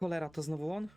Cholera, to znowu on?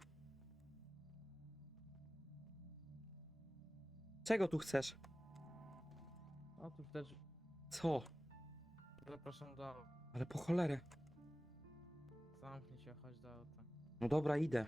Czego tu chcesz? No tu też Co? zapraszam do auta. Ale po cholerę. Zamknij się, chodź do auta. No dobra, idę.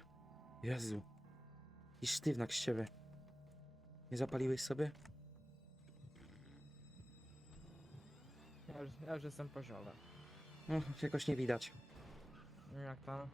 Jezu. I sztywnak z ciebie. Nie zapaliłeś sobie? Ja już, ja już jestem po ziole. No, jakoś nie widać. Jak tam?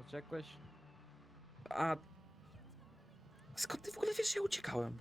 Uciekłeś? A... Skąd ty w ogóle wiesz, że ja uciekałem?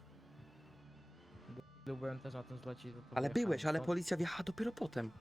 Byłem też na tym zlocie i Ale byłeś, ale policja wjechała dopiero potem.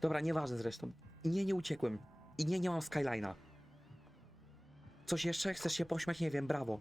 Dobra, nieważne zresztą. I nie, nie uciekłem. I nie, nie mam Skyline'a. Coś jeszcze? Chcesz się pośmiać? Nie wiem, brawo.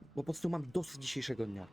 Bo po prostu mam dosyć dzisiejszego dnia.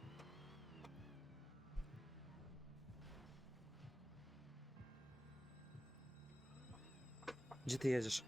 Gdzie ty jedziesz?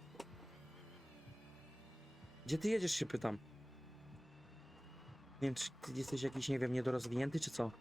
Gdzie ty jedziesz się pytam? Nie wiem, czy ty jesteś jakiś, nie wiem, niedorozwinięty, czy co?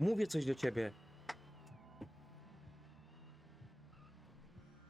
Mówię coś do ciebie.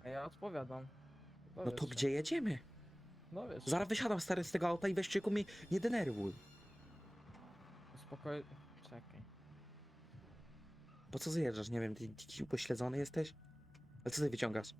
A ja odpowiadam. No Dowiesz to się. gdzie jedziemy? No wiesz. Zaraz wysiadam stary z tego auta i weź się mnie nie denerwuj. Spokojnie. Czekaj. Po co zjeżdżasz? Nie wiem, ty, ty, ty upośledzony jesteś? Ale co ty wyciągasz?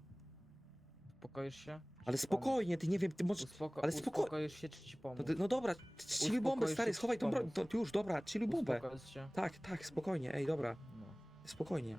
Uspokoisz się? Ale spokojnie, ty nie wiem, ty możesz... Uspoko ale spoko- Uspokoisz się czy ci pomóc? No, ty- no dobra, chilluj bombę Uspokoisz stary, się, schowaj tą broń. pomóc? To, już, dobra, chilluj bombę. Uspokoisz się? Tak, tak, spokojnie, ej, dobra, No. spokojnie.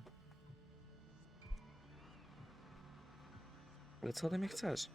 Ale co ode mnie chcesz?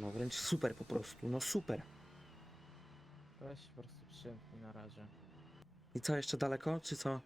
No wręcz super po prostu, no super. Weź po prostu przymknij na razie. I co, jeszcze daleko, czy co?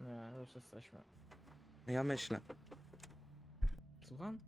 Nie, już jesteśmy. Ja myślę. Słucham?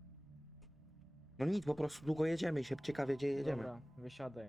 No nic, po prostu długo jedziemy i się ciekawie gdzie jedziemy. Dobra, wysiadaj.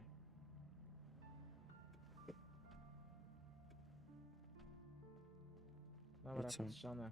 Dobra, co? pod ścianę.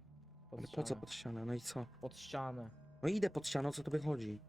Pod Ale po ścianę. co pod ścianę? No i co? Pod ścianę. No idę pod ścianę, o co tobie chodzi?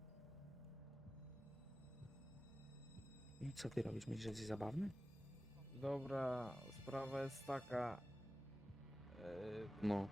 I co ty robisz? Myślisz, że jesteś zabawny? Dobra, sprawa jest taka. Yy, No.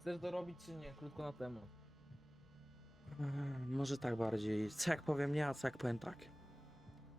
chcesz dorobić czy nie? Krótko na temat. Eee, może tak bardziej. Co jak powiem nie, a co jak powiem tak?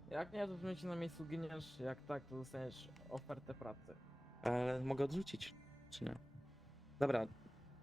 Jak nie, to w momencie na miejscu giniesz. Jak tak, to dostaniesz ofertę pracy. Ale mogę odrzucić, czy nie? Dobra,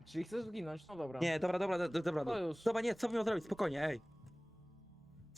Czyli chcesz zginąć? No dobra. nie, dobra, dobra, do- dobra. No do- już. Dobra, nie, co bym miał zrobić? Spokojnie, ej.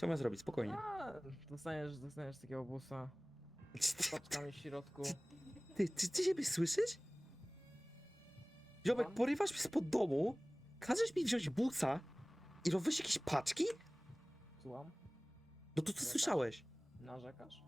Co miał zrobić? Spokojnie. A, dostaniesz, dostaniesz takiego busa z paczkami w środku. Ty, ty, ty siebie słyszysz? Ziomek, Mam? porywasz mnie spod domu, każesz mi wziąć busa i robisz jakieś paczki? Słucham? No to co słyszałeś? Narzekasz?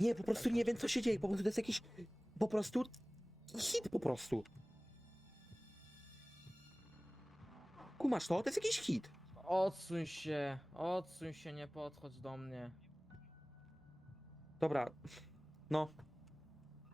Nie, po prostu nie wiem co się dzieje, po prostu to jest jakiś, po prostu hit po prostu. Kumasz to? To jest jakiś hit. Odsuń się, odsuń się, nie podchodź do mnie. Dobra, no,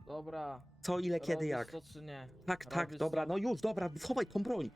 Dobra. co, ile, kiedy, robisz jak? to czy nie? Tak, tak, robisz dobra, to? no już, dobra, schowaj tą broń.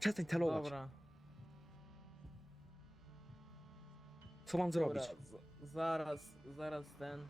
Przestań celować. Dobra. Co mam zrobić? Dobra, z- zaraz, zaraz ten.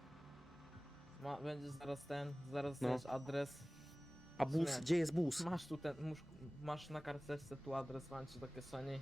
Ma, będzie zaraz ten, zaraz No. też adres. A bus, sumie. gdzie jest bus? Masz tu ten, masz na karteczce tu adres, mam ci do kieszeni.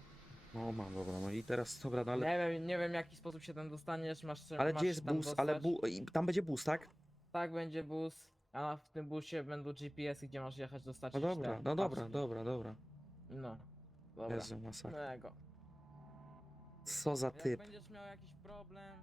No mam, dobra, no i teraz, dobra, no ale... Nie wiem, nie wiem w jaki sposób się tam dostaniesz, masz Ale masz gdzie jest tam bus? Ale dostać. bu... i tam będzie bus, tak? Tak, będzie bus, a w tym busie będą GPS, gdzie masz jechać No dostarczyć dobra, no dobra, dobra, dobra. No, dobra. Jezu, masakra. Co za Jak typ. będziesz miał jakiś problem,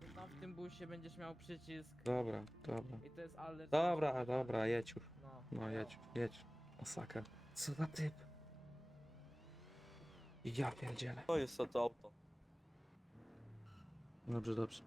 to tam w tym busie będziesz miał przycisk Dobra, dobra. i to jest alert. Dobra, dobra, jedź już. No, jedź, jedź. Masakra. Co za typ. Ja pierdzielę. To jest to, to auto. Dobrze, dobrze.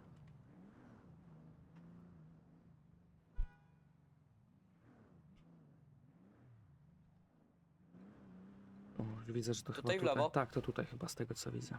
O, już widzę, że to Tutaj chyba w lewo? Tak, to tutaj chyba z tego co widzę.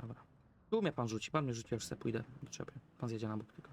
Dobra. Tu mnie pan rzuci, pan mnie rzuci, ja już sobie pójdę do czepy. Pan zjedzie na bok tylko.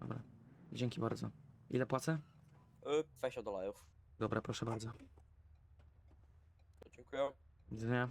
Dobra. Dzięki bardzo. Ile płacę? Y, 20 dolarów. Dobra, proszę bardzo. Dziękuję. Widzenia.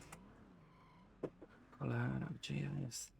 Cholera, gdzie ja jest?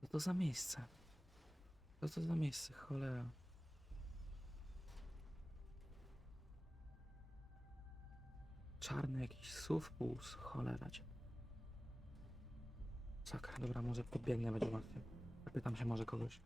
Co to za miejsce? Co to za miejsce? Cholera. Czarny jakiś SUV puls. Cholera cię. Sakra, dobra, może podbiegnę, będzie łatwiej. Zapytam się może kogoś.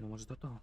No może to to.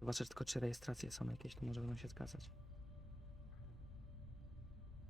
Zobaczę tylko czy rejestracje są jakieś, to może będą się zgadzać.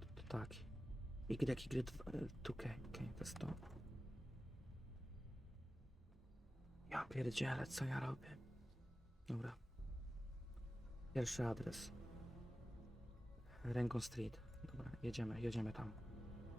To, to tak. Y, Y, 2K, okej, to jest to. Ja pierdzielę, co ja robię. Dobra. Pierwszy adres. Rengo Street. Dobra, jedziemy, jedziemy tam.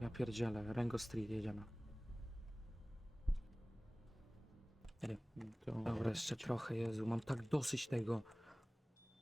Ja pierdzielę, Rengo Street, jedziemy. Ej, to... Dobra, jeszcze trochę, Jezu, mam tak dosyć tego.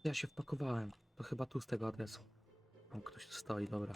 Ja się wpakowałem. To chyba tu z tego adresu. Tam ktoś tu stoi, dobra.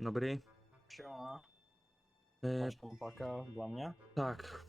Dobry. Siema, E, masz tą pakę dla mnie? tak.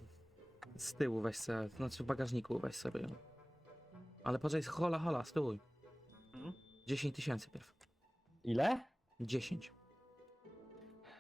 Z tyłu weź sobie, znaczy w bagażniku weź sobie ją. Ale poczekaj, hola, hola, stój. Mhm. 10 tysięcy pierw. Ile? 10.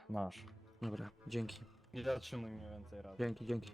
Masz. Dobra, dzięki. I zatrzymuj mnie więcej razy. Dzięki, dzięki.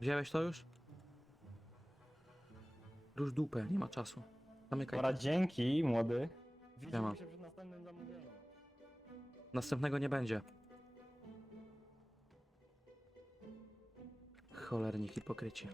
Wziąłeś to już? Rusz dupę, nie ma czasu. Zamykaj. Dobra, dzięki, młody. Siema. Widzimy się przy następnym zamówieniu. Następnego nie będzie. Cholerni hipokryci.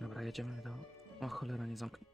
Dobra, jedziemy do... O cholera, nie zamknę.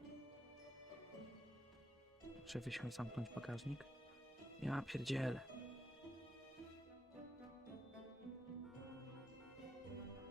Muszę wysiąść, zamknąć bagażnik. Ja pierdzielę.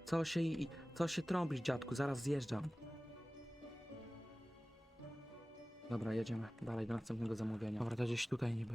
Co się. Co się trąbisz, dziadku? Zaraz zjeżdżam. Dobra, jedziemy dalej do następnego zamówienia. Dobra, to gdzieś tutaj niby.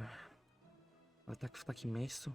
Ale tak w takim miejscu?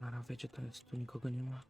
Nara, wiecie, to jest, tu nikogo nie ma.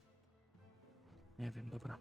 Nie wiem, dobra.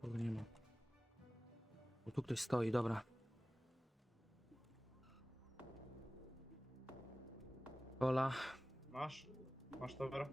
Kogo nie ma. Bo tu ktoś stoi, dobra. Ola. Masz? Masz towar?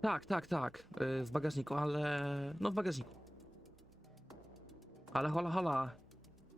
Tak, tak, tak. Yy, w bagażniku, ale... No w bagażniku. Ale hola, hola.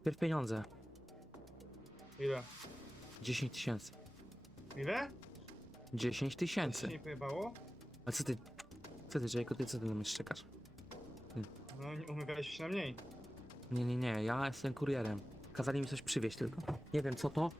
Pierw pieniądze. Ile? 10 tysięcy. Ile? 10 Ci tysięcy. nie pojebało? A co ty... Co ty, Jacob, ty co ty na mnie szczekasz? No nie umawiałeś się na mniej. Nie, nie, nie, ja jestem kurierem. Kazali mi coś przywieźć tylko. Nie wiem, co to?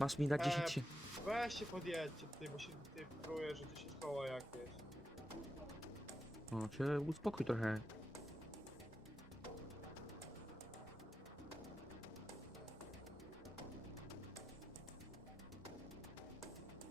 Masz mi dać 10 Eee, tysięcy. Weź się podjedźcie tutaj, bo się tutaj próbuje, że 10 koła jakieś. O, cię uspokój trochę.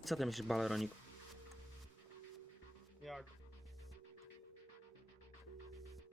Co ty myślisz, baleroniku? Jak?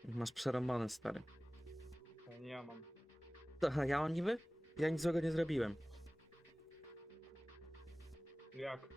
Masz przerąbane, stary. To nie ja mam. To, a ja on niby? Ja nic złego nie zrobiłem. Jak?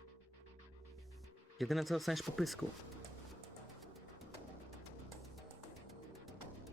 Jedyne co dostaniesz po pysku.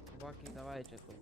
Chłopaki, dawajcie tu.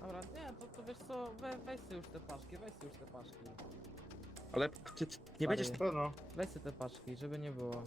Dobra, nie, to, to wiesz co, we, weź sobie już te paczki, weź sobie już te paczki. Ale ty, ty nie będziesz... Na pewno. Weź sobie te paczki, żeby nie było.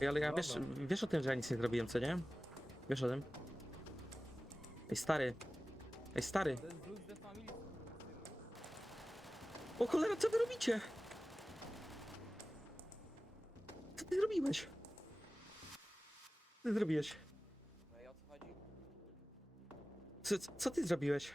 Ej, ale ja wiesz, Dobra. wiesz o tym, że ja nic nie zrobiłem, co nie? Wiesz o tym? Ej, stary. Ej, stary. To jest O cholera, co wy robicie? Co ty zrobiłeś? Co ty zrobiłeś? No i o co chodzi? Co, co, ty zrobiłeś?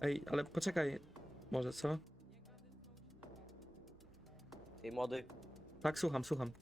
Ej, ale poczekaj. Może co? Ty młody, Tak, słucham, słucham.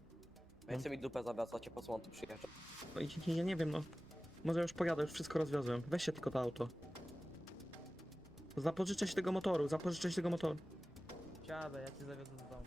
więcej mi dupę zawracacie, po co on tu przyjeżdża? No, i- ja nie wiem, no. Może już pojadę, już wszystko rozwiozłem. Weźcie tylko to auto. Zapożyczę się tego motoru, zapożyczę się tego motoru. Siadaj, ja cię zawiozę do domu.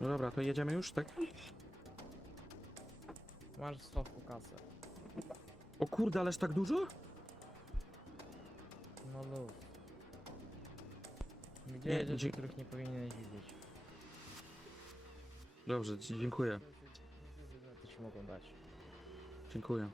No dobra, to jedziemy już, tak? Masz w schowku kasę. O kurde, ależ tak dużo? No luz. Gdzie Nie, rzeczy, dzie- których nie powinieneś widzieć? Dobrze, dziękuję. Ci mogą dać. Dziękuję.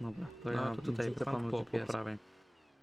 Dobra, to No, ja to tutaj pan po, po prawej.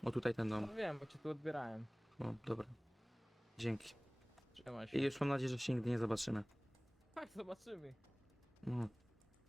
O tutaj ten dom. No wiem, bo cię tu odbierałem. O, dobra. Dzięki. Trzymaj się. I już mam nadzieję, że się nigdy nie zobaczymy. Tak, zobaczymy. No,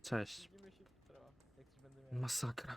cześć. Widzimy się jutro, jak ci będę miał. Masakra.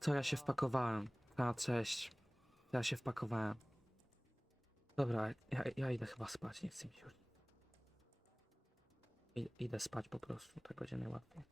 Co ja się wpakowałem? A, cześć. Ja się wpakowałem. Dobra, ja, ja idę chyba spać, nie chcę mi się już. Idę spać po prostu, tak będzie najłatwiej.